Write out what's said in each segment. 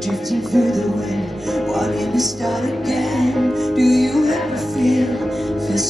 drifting through the wind, wanting to start again. Do you ever feel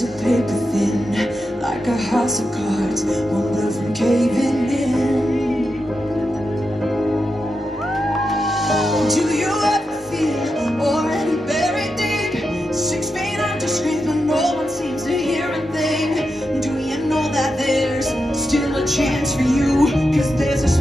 of paper thin, like a house of cards, one blow from caving in? Do you ever feel already buried deep, six feet under screens, but no one seems to hear a thing? Do you know that there's still a chance for you? Cause there's a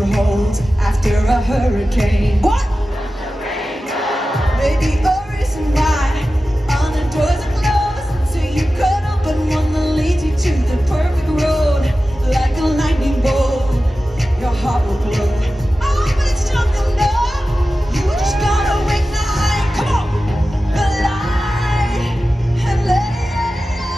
holds after a hurricane.